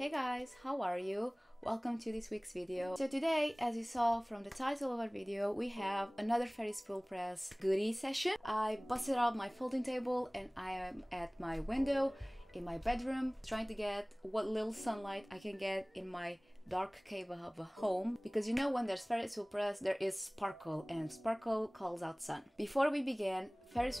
Hey guys, how are you? Welcome to this week's video. So today, as you saw from the title of our video, we have another Ferris Wheel Press goodie session. I busted out my folding table and I am at my window in my bedroom trying to get what little sunlight I can get in my dark cave of a home because you know when there's Ferris wheel press there is sparkle and sparkle calls out sun. Before we begin, Ferris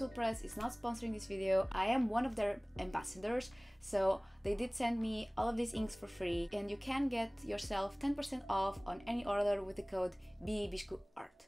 wheel press is not sponsoring this video. I am one of their ambassadors so they did send me all of these inks for free and you can get yourself 10% off on any order with the code BIAHIBISCUART.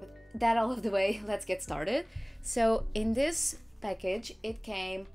But that all of the way, let's get started. So in this package it came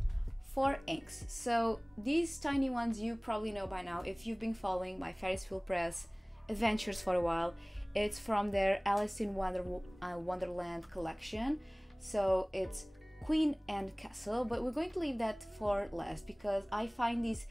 four inks. So these tiny ones you probably know by now if you've been following my Ferris Wheel Press adventures for a while. It's from their Alice in Wonder, uh, Wonderland collection. So it's Queen and Castle, but we're going to leave that for last because I find these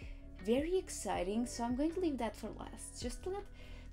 very exciting. So I'm going to leave that for last, just let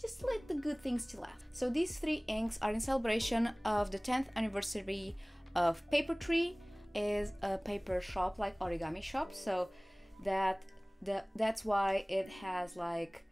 just let the good things to last. So these three inks are in celebration of the 10th anniversary of Paper Tree is a paper shop like origami shop so that the that's why it has like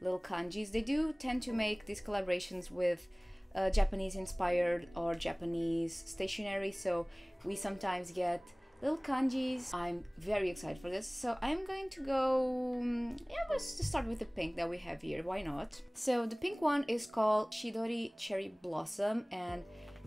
little kanjis they do tend to make these collaborations with uh, japanese inspired or japanese stationery so we sometimes get little kanjis i'm very excited for this so i'm going to go um, yeah let's just start with the pink that we have here why not so the pink one is called Chidori cherry blossom and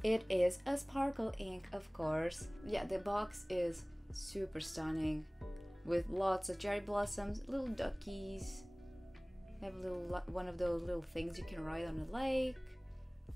it is a sparkle ink, of course. Yeah, the box is super stunning with lots of cherry blossoms, little duckies. Have a little one of those little things you can ride on a lake.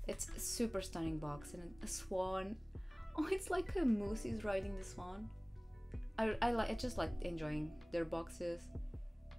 It's a super stunning box and a swan. Oh, it's like a moose is riding the swan. I, I like I just like enjoying their boxes.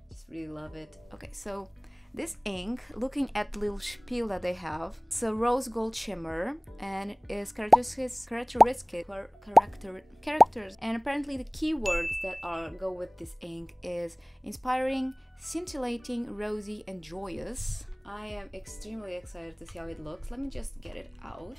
Just really love it. Okay, so this ink, looking at little spiel that they have, it's a rose gold shimmer and is characteristic, characteristic character, characters. And apparently the keywords that are go with this ink is inspiring, scintillating, rosy, and joyous. I am extremely excited to see how it looks. Let me just get it out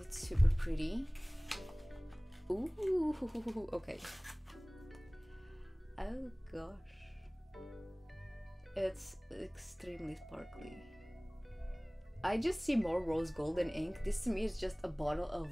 it's super pretty. Ooh, okay. Oh gosh. It's extremely sparkly. I just see more rose gold and ink. This to me is just a bottle of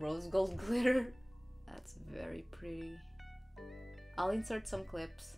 rose gold glitter. That's very pretty. I'll insert some clips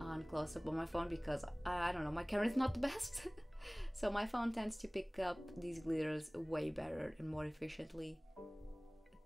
on close up on my phone because I, I don't know, my camera is not the best. so my phone tends to pick up these glitters way better and more efficiently.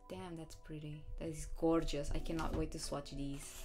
Damn, that's pretty. That is gorgeous. I cannot wait to swatch these.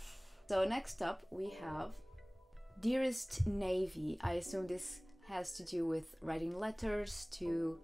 So next up we have Dearest Navy. I assume this has to do with writing letters to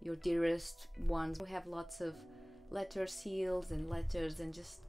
your dearest ones. We have lots of letter seals and letters and just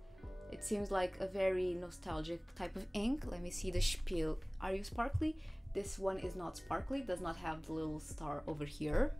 it seems like a very nostalgic type of ink. Let me see the spiel. Are you sparkly? This one is not sparkly, does not have the little star over here.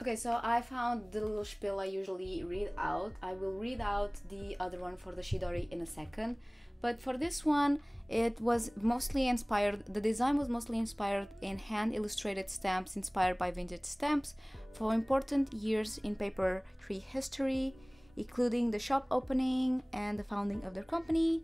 Okay, so I found the little spiel I usually read out. I will read out the other one for the Chidori in a second. But for this one, it was mostly inspired, the design was mostly inspired in hand illustrated stamps inspired by vintage stamps for important years in paper tree history, including the shop opening and the founding of their company,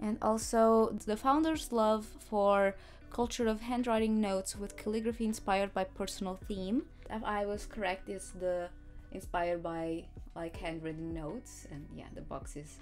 and also the founder's love for culture of handwriting notes with calligraphy inspired by personal theme. If I was correct, it's the inspired by like handwritten notes, and yeah, the box is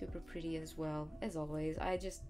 super pretty as well as always i just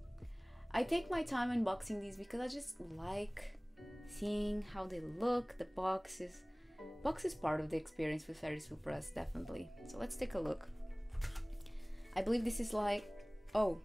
i take my time unboxing these because i just like seeing how they look the box is box is part of the experience with Ferris Press definitely so let's take a look i believe this is like oh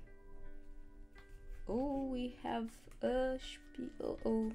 oh we have a spiel oh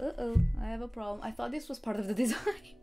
uh-oh i have a problem i thought this was part of the design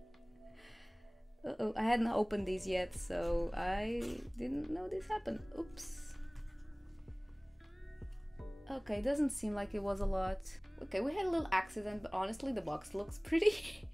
uh oh, I hadn't opened these yet, so I didn't know this happened. Oops. Okay, doesn't seem like it was a lot. Okay, we had a little accident, but honestly the box looks pretty.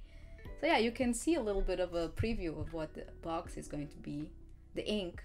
So yeah, you can see a little bit of a preview of what the box is going to be. The ink.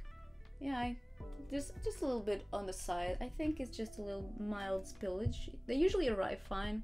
Yeah, I, just, just a little bit on the side. I think it's just a little mild spillage. They usually arrive fine.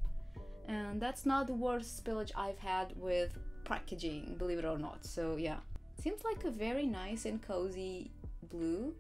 And that's not the worst spillage I've had with packaging, believe it or not. So yeah, seems like a very nice and cozy blue.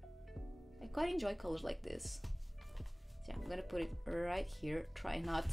I quite enjoy colors like this. So I'm gonna put it right here. Try not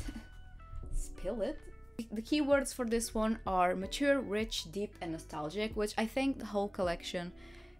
spill it. The keywords for this one are mature, rich, deep, and nostalgic, which I think the whole collection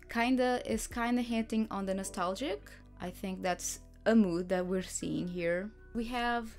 kinda is kinda hinting on the nostalgic. I think that's a mood that we're seeing here. We have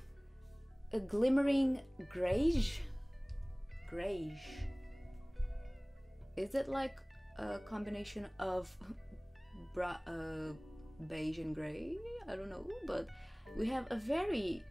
a glimmering grayish. Grayish. Is it like a combination of bra- uh, beige and gray? I don't know, but we have a very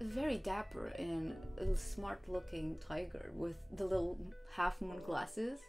very dapper and smart looking tiger with the little half moon glasses.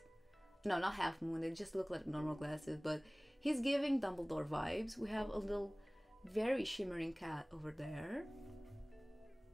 No, not half moon, they just look like normal glasses, but he's giving Dumbledore vibes. We have a little very shimmering cat over there.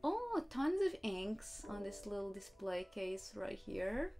Oh, tons of inks on this little display case right here.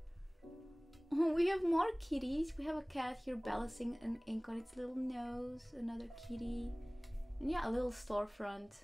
Oh, we have more kitties. We have a cat here balancing an ink on its little nose. Another kitty. And yeah, a little storefront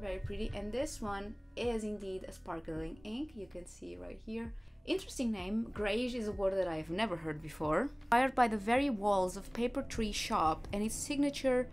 very pretty. And this one is indeed a sparkling ink. You can see right here. Interesting name. Grayish is a word that i've never heard before. Fired by the very walls of paper tree shop and its signature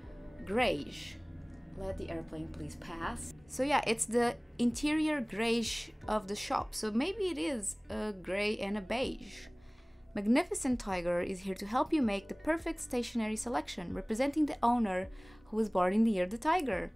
grayish. Let the airplane please pass. So yeah it's the interior grayish of the shop. So maybe it is a gray and a beige. Magnificent tiger is here to help you make the perfect stationery selection representing the owner who was born in the year the tiger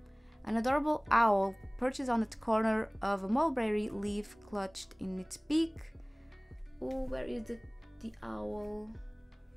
an adorable owl perches on the corner of a mulberry leaf clutched in its beak. Oh, where is the, the owl?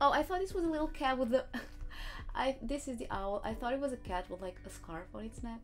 Oh, I thought this was a little cat with the... I This is the owl. I thought it was a cat with like a scarf on its neck.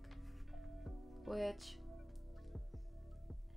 Which...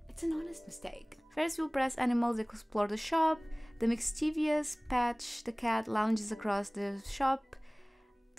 It's an honest mistake. Ferris wheel press animals explore the shop. The mischievous Patch the cat lounges across the shop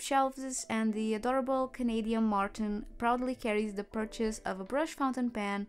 shelves and the adorable Canadian Marten proudly carries the purchase of a brush fountain pen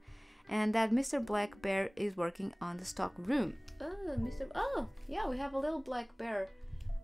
and that Mr. Black Bear is working on the stock room. Oh, Mr. Oh, yeah, we have a little black bear.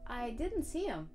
I didn't see him.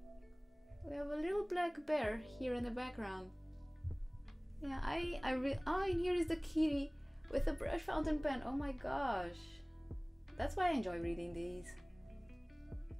We have a little black bear here in the background. Yeah, I, I re- oh, and here is the kitty with a brush fountain pen. Oh my gosh. That's why I enjoy reading these.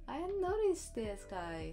I hadn't noticed this guy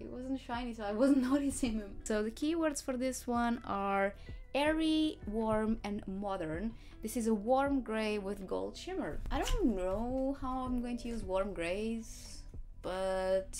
it wasn't shiny so I wasn't noticing him. So the keywords for this one are airy, warm and modern. This is a warm gray with gold shimmer. I don't know how I'm going to use warm grays, but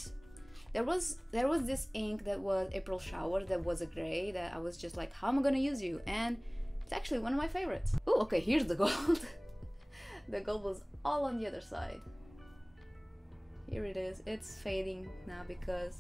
there was there was this ink that was April Shower that was a gray that I was just like, how am I gonna use you? And it's actually one of my favorites. Oh, okay, here's the gold. the gold was all on the other side. Here it is. It's fading now because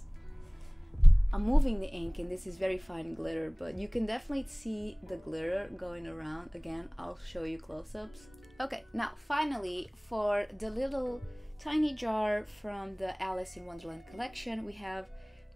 I'm moving the ink and this is very fine glitter, but you can definitely see the glitter going around. Again, I'll show you close-ups. Okay, now finally for the little tiny jar from the Alice in Wonderland collection, we have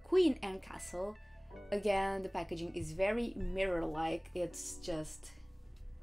Queen and Castle. Again, the packaging is very mirror-like. It's just,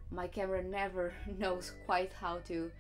my camera never knows quite how to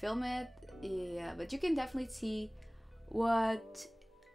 film it. Yeah, but you can definitely see what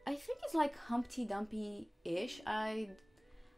I think it's like Humpty Dumpty-ish. I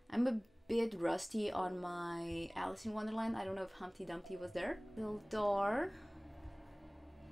I'm a bit rusty on my Alice in Wonderland. I don't know if Humpty Dumpty was there. Little door.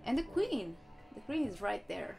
And the queen. The queen is right there.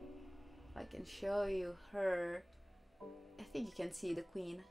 If I can show you her. I think you can see the queen.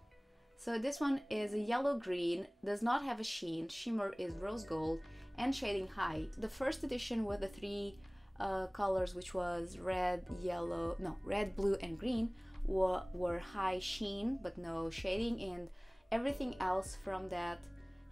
So this one is a yellow green, does not have a sheen, shimmer is rose gold, and shading high. The first edition with the three uh, colors, which was red, yellow, no, red, blue, and green, were, were high sheen but no shading, and everything else from that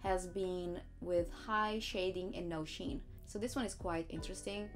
has been with high shading and no sheen. So this one is quite interesting.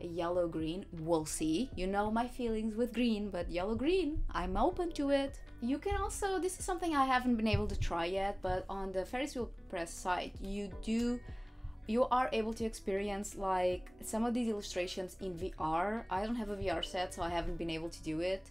A yellow green, we'll see. You know my feelings with green, but yellow green, I'm open to it. You can also, this is something I haven't been able to try yet, but on the Ferris Wheel Press site, you do you are able to experience like some of these illustrations in VR. I don't have a VR set, so I haven't been able to do it.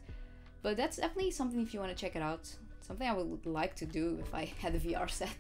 But that's definitely something if you want to check it out. Something I would like to do if I had a VR set.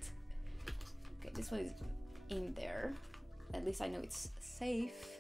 Okay, this one is in there. At least I know it's safe.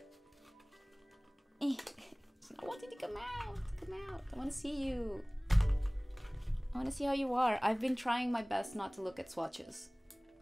Eh, I wanted to come out. Come out. I want to see you. I want to see how you are. I've been trying my best not to look at swatches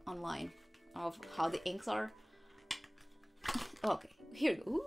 online of how the inks are. Okay, here we go. Ooh,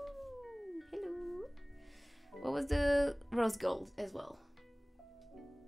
hello. What was the rose gold as well?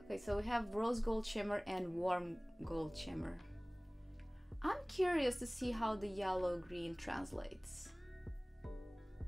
Okay, so we have rose gold shimmer and warm gold shimmer. I'm curious to see how the yellow green translates.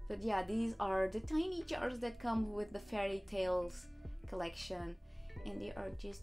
But yeah, these are the tiny jars that come with the FerriTales collection and they are just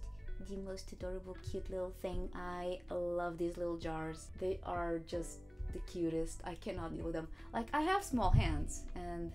the most adorable cute little thing. I love these little jars. They are just the cutest. I cannot deal with them. Like I have small hands and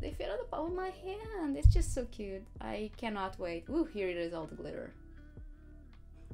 they fit on the palm of my hand. It's just so cute. I cannot wait. Ooh, here it is all the glitter.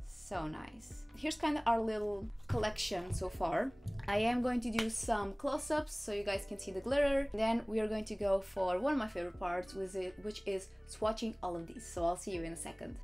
So nice. Here's kind of our little collection so far. I am going to do some close-ups so you guys can see the glitter. Then we are going to go for one of my favorite parts, which is swatching all of these. So I'll see you in a second.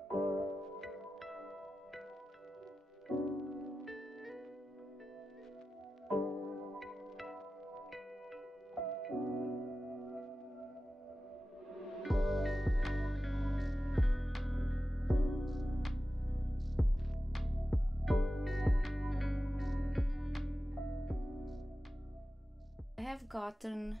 Gotten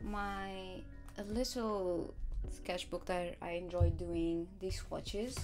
my little sketchbook that I enjoy doing these swatches.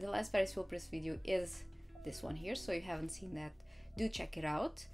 The last Ferris wheel press video is this one here, so if you haven't seen that, do check it out.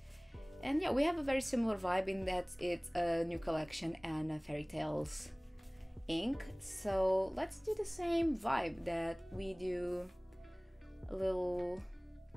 And yeah, we have a very similar vibe in that it's a new collection and FerriTales ink. So let's do the same vibe that we do a little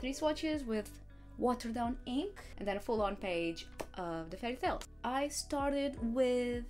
three swatches with watered down ink and then a full on page of the fairy tale. I started with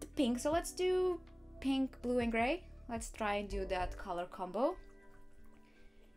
the pink, so let's do pink, blue and gray. Let's try and do that color combo.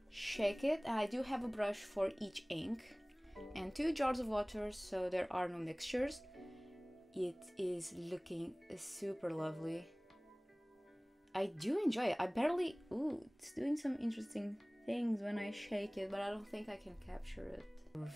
Shake it. I do have a brush for each ink and two jars of water so there are no mixtures. It is looking super lovely. I do enjoy it. I barely... Ooh, it's doing some interesting things when I shake it, but I don't think I can capture it.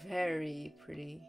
Very pretty.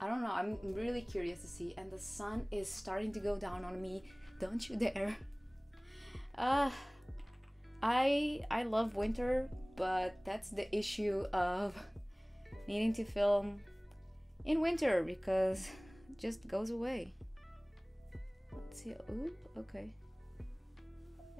I don't know, I'm really curious to see. And the sun is starting to go down on me. Don't you dare. Uh, I, I love winter, but that's the issue of needing to film in winter because it just goes away. Let's see. Ooh, okay.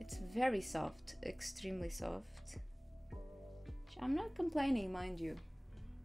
It's very soft, extremely soft. I'm not complaining, mind you.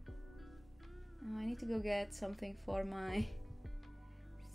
Oh, I need to go get something for my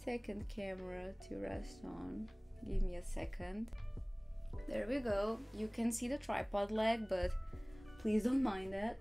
second camera to rest on. Give me a second. There we go. You can see the tripod leg, but please don't mind that.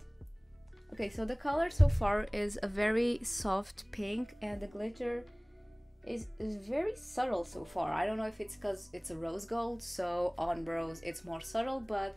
Okay, so the color so far is a very soft pink and the glitter is, is very subtle so far. I don't know if it's because it's a rose gold, so on rose it's more subtle, but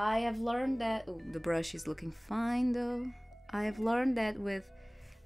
I have learned that... Oh, the brush is looking fine though. I have learned that with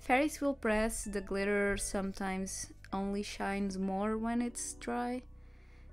Ferris wheel press, the glitter sometimes only shines more when it's dry.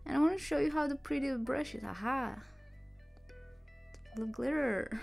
And I want to show you how the pretty the brush is. Aha! The glitter.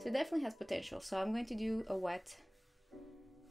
So it definitely has potential. So I'm going to do a wet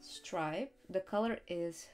stripe. The color is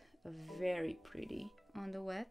very pretty on the wet.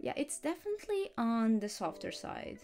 Yeah, it's definitely on the softer side.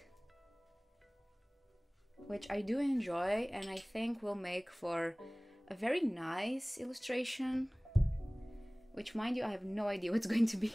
Which I do enjoy and I think will make for a very nice illustration. Which mind you, I have no idea what's going to be.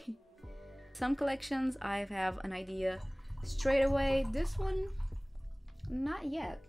Some collections I have an idea straight away. This one, not yet.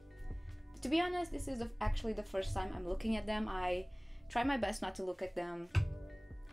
To be honest, this is actually the first time I'm looking at them. I try my best not to look at them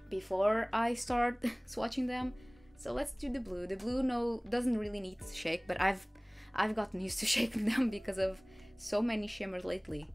before I start swatching them. So let's do the blue. The blue no doesn't really need to shake, but I've I've gotten used to shaking them because of so many shimmers lately.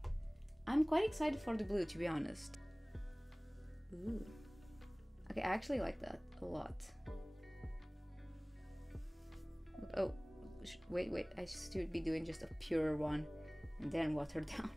I'm quite excited for the blue to be honest. Ooh. Okay, I actually like that a lot. Oh, wait, wait, I should be doing just a pure one and then watered down.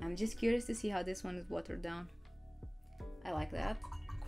I'm just curious to see how this one is watered down. I like that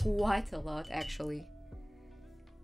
quite a lot actually.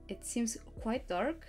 It seems quite dark.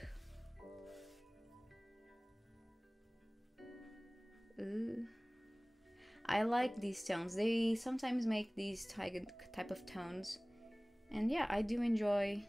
Uh, I like these tones. They sometimes make these type of tones. And yeah, I do enjoy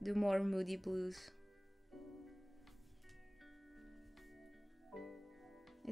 the more moody blues.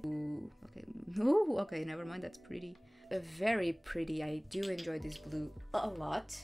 Ooh, okay. Ooh, okay, never mind, that's pretty. Uh, very pretty. I do enjoy this blue a lot.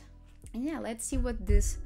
And yeah, let's see what this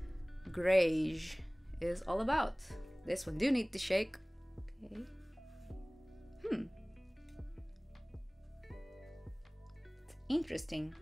grayish is all about. This one do need to shake. Okay. Hmm. Interesting.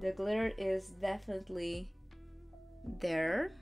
The glitter is definitely there.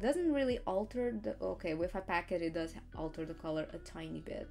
Doesn't really alter the... Okay, with a pack it, it does alter the color a tiny bit.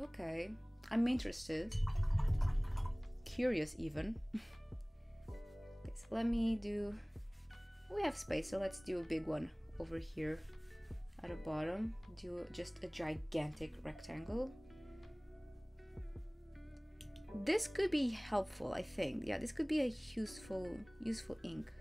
Okay, I'm interested. Curious even. okay, so let me do... We have space, so let's do a big one over here at the bottom. Do just a gigantic rectangle. This could be helpful i think. Yeah this could be a useful useful ink.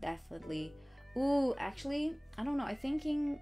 Definitely. Ooh, actually i don't know i'm thinking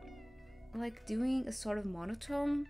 like doing a sort of monotone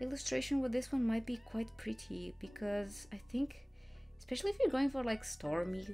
illustration with this one might be quite pretty because i think especially if you're going for like stormy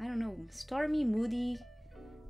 i don't know stormy moody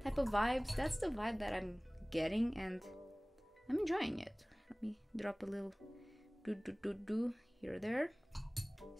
type of vibes that's the vibe that i'm getting and i'm enjoying it let me drop a little do do do do here there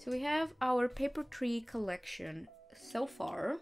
so we have our paper tree collection so far.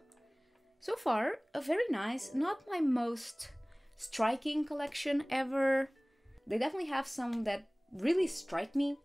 So far, a very nice, not my most striking collection ever. They definitely have some that really strike me.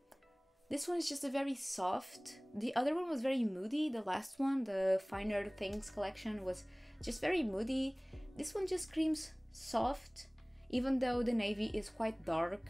This one is just a very soft. The other one was very moody. The last one, the Finer Things collection, was just very moody. This one just screams soft, even though the navy is quite dark.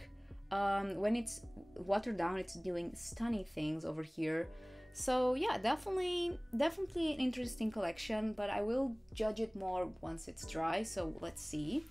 Um, when it's watered down, it's doing stunning things over here. So yeah, definitely, definitely an interesting collection, but I will judge it more once it's dry. So let's see.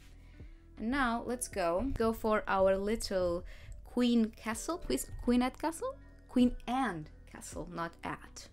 And now let's go go for our little Queen Castle, Queen at Castle, Queen and Castle, not at.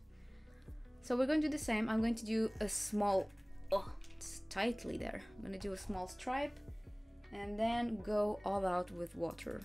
So we're going to do the same. I'm going to do a small, oh, it's tightly there. I'm going to do a small stripe and then go all out with water.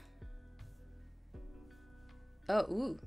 Oh, ooh.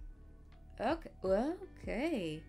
Okay. Okay.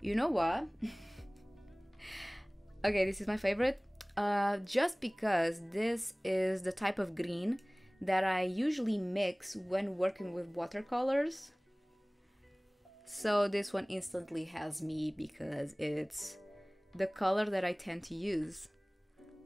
You know what? okay, this is my favorite. Uh, just because this is the type of green that I usually mix when working with watercolors. So this one instantly has me because it's the color that I tend to use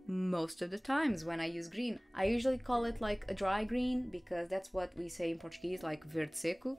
most of the times when I use green. I usually call it like a dry green because that's what we say in Portuguese, like verde seco.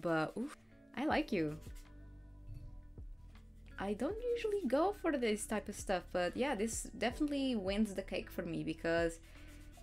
But oof, I like you. I don't usually go for this type of stuff, but yeah, this definitely wins the cake for me because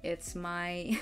it's my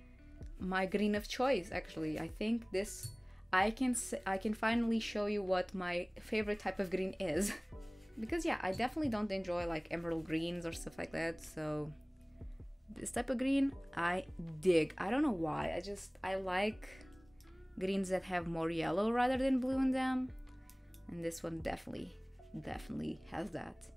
my green of choice actually. I think this I can I can finally show you what my favorite type of green is. because yeah, I definitely don't enjoy like emerald greens or stuff like that. So this type of green I dig. I don't know why. I just I like greens that have more yellow rather than blue in them. And this one definitely definitely has that.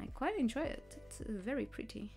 I quite enjoy it. It's uh, very pretty.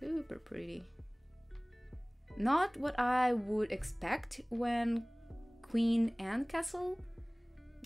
Super pretty. Not what I would expect when Queen and Castle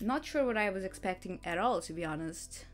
not sure what I was expecting at all, to be honest.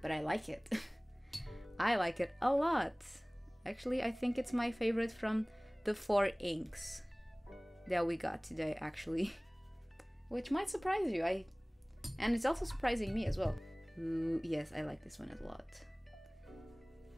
But I like it. I like it a lot. Actually, I think it's my favorite from the four inks that we got today, actually. Which might surprise you. I And it's also surprising me as well. Ooh, yes, I like this one a lot.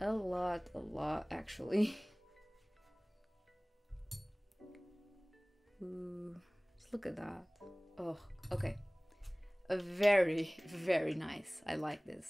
A lot, a lot, actually. Ooh. Look at that. Oh, okay. A very, very nice. I like this.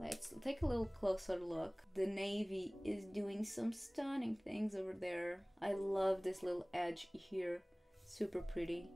Let's take a little closer look. The navy is doing some stunning things over there. I love this little edge here. Super pretty.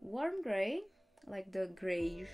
warm gray, like the grayish.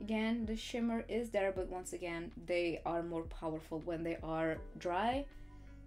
Again, the shimmer is there, but once again, they are more powerful when they are dry.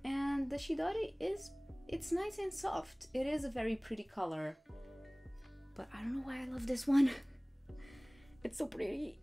And the Chidori is, it's nice and soft. It is a very pretty color. But I don't know why I love this one. it's so pretty.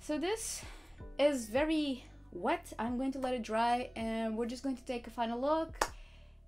So this is very wet. I'm going to let it dry and we're just going to take a final look.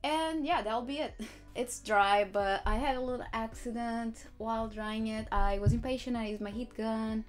And yeah, that'll be it. It's dry, but I had a little accident while drying it. I was impatient, I used my heat gun.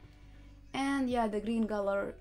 And yeah, the green color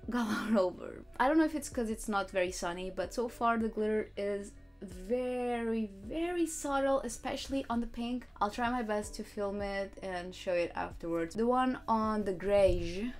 over. I don't know if it's because it's not very sunny, but so far the glitter is very, very subtle, especially on the pink. I'll try my best to film it and show it afterwards. The one on the grayish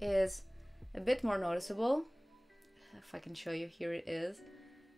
is a bit more noticeable. If I can show you, here it is.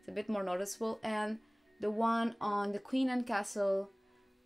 It's a bit more noticeable and the one on the Queen and Castle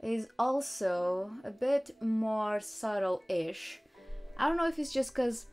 is also a bit more subtle-ish. I don't know if it's just because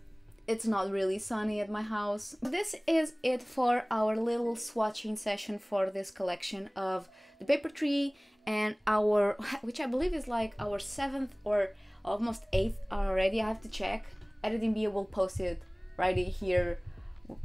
it's not really sunny at my house. This is it for our little swatching session for this collection of the paper tree and our, which I believe is like our seventh or almost eighth already, I have to check. Editing Bia will post it right here,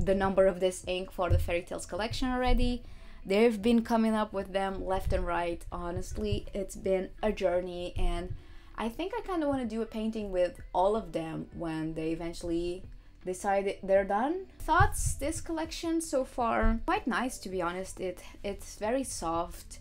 the number of this ink for the FerriTales collection already. They've been coming up with them left and right. Honestly, it's been a journey and I think I kind of want to do a painting with all of them when they eventually decide they're done. Thoughts, this collection so far, quite nice to be honest. It It's very soft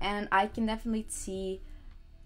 and I can definitely see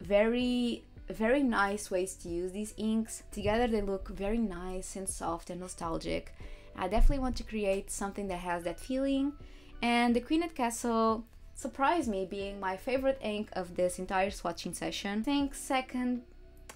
very very nice ways to use these inks. Together they look very nice and soft and nostalgic. I definitely want to create something that has that feeling and the Queen at Castle surprised me being my favorite ink of this entire swatching session. I think second,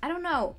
I don't know,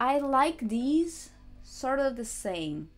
I like these sort of the same.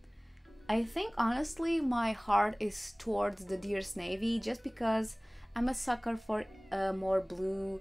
I think honestly my heart is towards the Dearest Navy just because I'm a sucker for uh, more blue,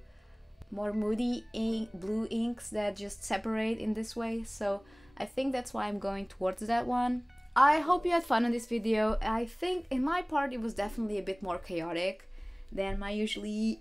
more moody ink, blue inks that just separate in this way. So I think that's why I'm going towards that one. I hope you had fun in this video. I think in my part it was definitely a bit more chaotic than my usually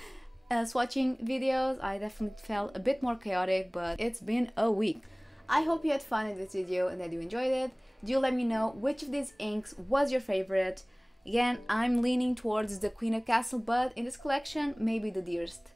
uh, swatching videos. I definitely felt a bit more chaotic, but it's been a week. I hope you had fun in this video and that you enjoyed it. Do let me know which of these inks was your favorite. Again, I'm leaning towards the Queen of Castle, but in this collection, maybe the Dearest.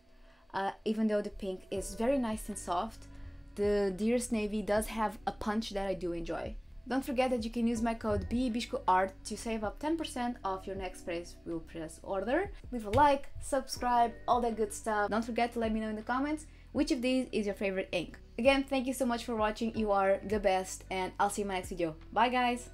Uh, even though the pink is very nice and soft, the Dearest Navy does have a punch that I do enjoy. Don't forget that you can use my code BIAHIBISCUART to save up 10% off your next Wheel Press order. Leave a like, subscribe, all that good stuff. Don't forget to let me know in the comments which of these is your favorite ink. Again, thank you so much for watching, you are the best, and I'll see you in my next video. Bye guys!